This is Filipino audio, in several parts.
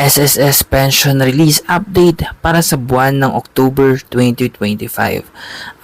SSS Pension Release Update para sa buwan ng October 2025.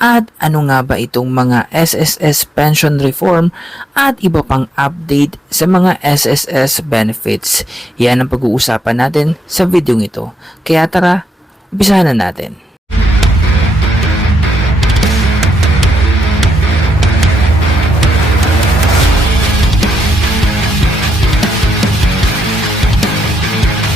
At ano nga ba itong mga SSS Pension Reform at iba pang update sa mga SSS benefits? Yan ang pag-uusapan natin sa video ito. Kaya tara, umpisahan na natin.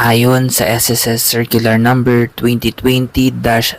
Ayon sa SSS Circular Number 2020-024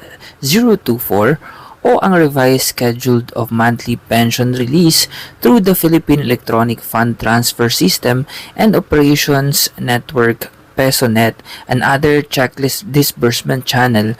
o ang revised schedule of monthly pension release through the Philippine Electronic Fund Transfer System and Operations Network PesoNet and other checklist disbursement channel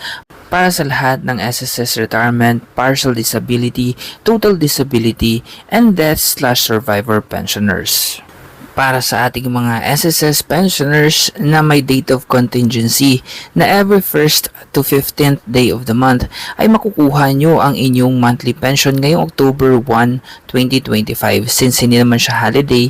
para sa lahat ng SSS retirement, partial disability, total disability, and death slash survivor pensioners para sa ating mga SSS pensioners na may date of contingency na every 1st to 15th day of the month ay makukuha nyo ang inyong monthly pension ngayong October 1, 2025 since hindi naman siya holiday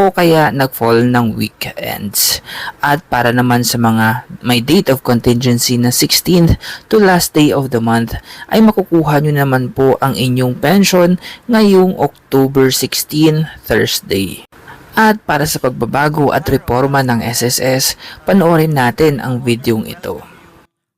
o kaya nag-fall ng weekends. At para naman sa mga may date of contingency na 16th to last day of the month ay makukuha nyo naman po ang inyong pension ngayong October 16, Thursday. At para sa pagbabago at reforma ng SSS, panoorin natin ang videong ito.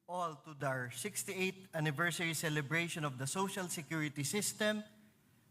all to our 68th anniversary celebration of the Social Security System.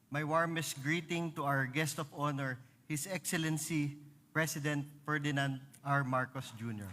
My warmest greeting to our guest of honor, His Excellency President Ferdinand R. Marcos Jr.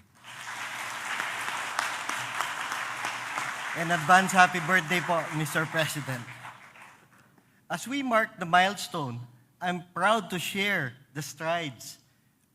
And advance happy birthday po, Mr. President. As we mark the milestone, I'm proud to share the strides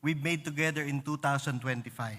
we've made together in 2025,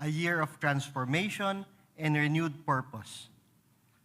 a year of transformation and renewed purpose.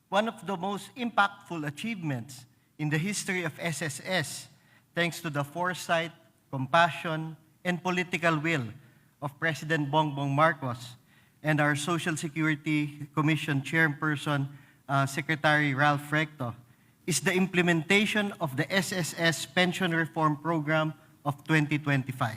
One of the most impactful achievements in the history of SSS, thanks to the foresight, compassion, and political will of President Bongbong Marcos and our Social Security Commission Chairperson, uh, Secretary Ralph Recto, is the implementation of the SSS Pension Reform Program of 2025,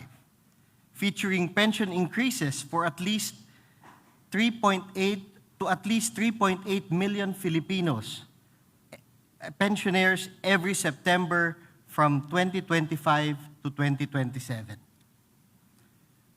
featuring pension increases for at least 3.8 to at least 3.8 million Filipinos, eh, pensioners every September from 2025 to 2027.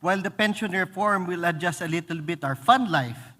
While the pension reform will adjust a little bit our fund life,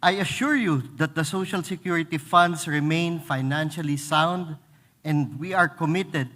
I assure you that the Social Security funds remain financially sound and we are committed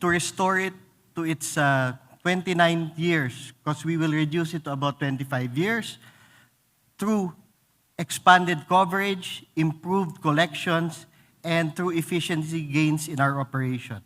to restore it to its uh, 29 years because we will reduce it to about 25 years through expanded coverage, improved collections, and through efficiency gains in our operation.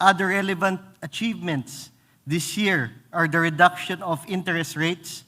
Other relevant achievements this year are the reduction of interest rates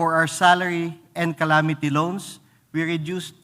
for our salary and calamity loans. We reduced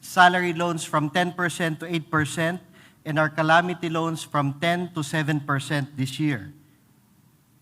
salary loans from 10% to 8% and our calamity loans from 10 to 7% this year.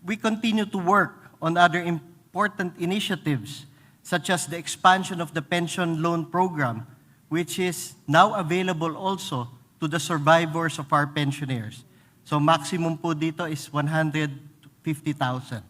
We continue to work on other important initiatives such as the expansion of the pension loan program, which is now available also to the survivors of our pensioners. So maximum po dito is 150,000.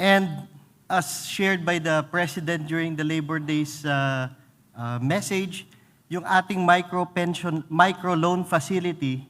And as shared by the President during the Labor Day's uh, uh, message, yung ating micro pension, micro loan facility,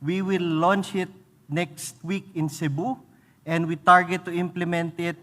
we will launch it next week in Cebu, and we target to implement it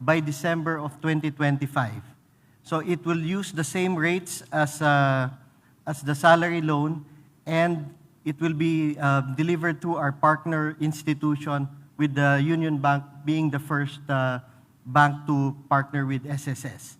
by December of 2025. So it will use the same rates as, uh, as the salary loan, and it will be uh, delivered to our partner institution with the Union Bank being the first uh, bank to partner with SSS.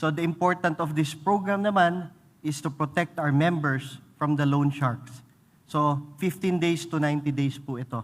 So the important of this program naman is to protect our members from the loan sharks. So 15 days to 90 days po ito.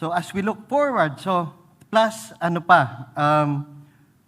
So as we look forward, so plus ano pa, um,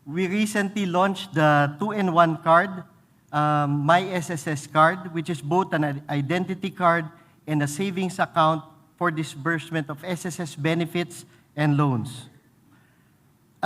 we recently launched the 2-in-1 card, um, My SSS card, which is both an identity card and a savings account for disbursement of SSS benefits and loans.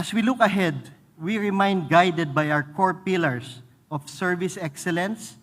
As we look ahead, we remain guided by our core pillars of service excellence,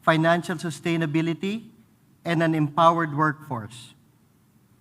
financial sustainability, and an empowered workforce.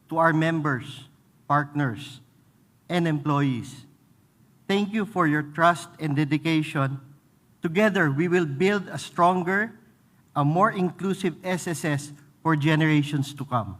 To our members, partners, and employees, thank you for your trust and dedication. Together, we will build a stronger, a more inclusive SSS for generations to come.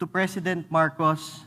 To President Marcos,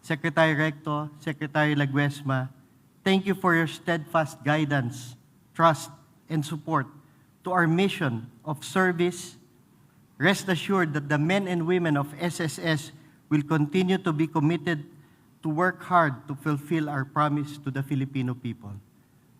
Secretary Recto, Secretary Laguesma, thank you for your steadfast guidance, trust, and support to our mission of service. Rest assured that the men and women of SSS will continue to be committed to work hard to fulfill our promise to the Filipino people.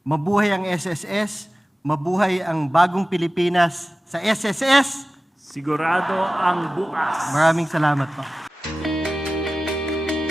Mabuhay ang SSS, mabuhay ang bagong Pilipinas sa SSS. Sigurado ang bukas. Maraming salamat po.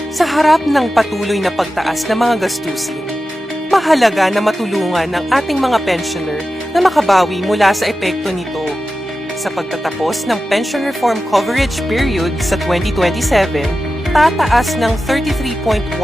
Sa harap ng patuloy na pagtaas ng mga gastusin, mahalaga na matulungan ng ating mga pensioner na makabawi mula sa epekto nito. Sa pagtatapos ng pension reform coverage period sa 2027, tataas ng 33.1%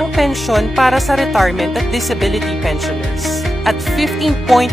ang pensyon para sa retirement at disability pensioners at 15.8%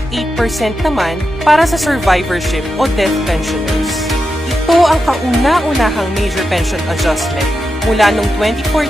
naman para sa survivorship o death pensioners. Ito ang kauna-unahang major pension adjustment mula noong 2014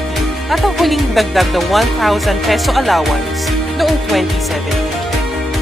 at ang huling dagdag na 1,000 peso allowance noong 2017.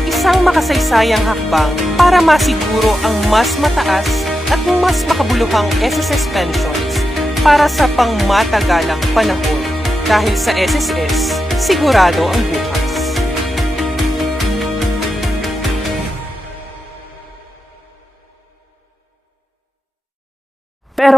Isang makasaysayang hakbang para masiguro ang mas mataas at mas makabuluhang SSS pensions para sa pangmatagalang panahon. Dahil sa SSS, sigurado ang bukas.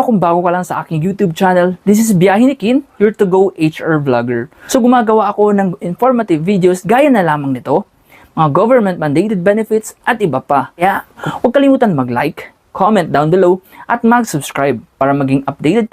Kung bago ka lang sa aking YouTube channel, this is Biyahe ni Kin, your to go HR vlogger. So gumagawa ako ng informative videos gaya na lamang nito, mga government mandated benefits at iba pa. Kaya huwag kalimutan mag-like, comment down below at mag-subscribe para maging updated